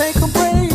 take a break.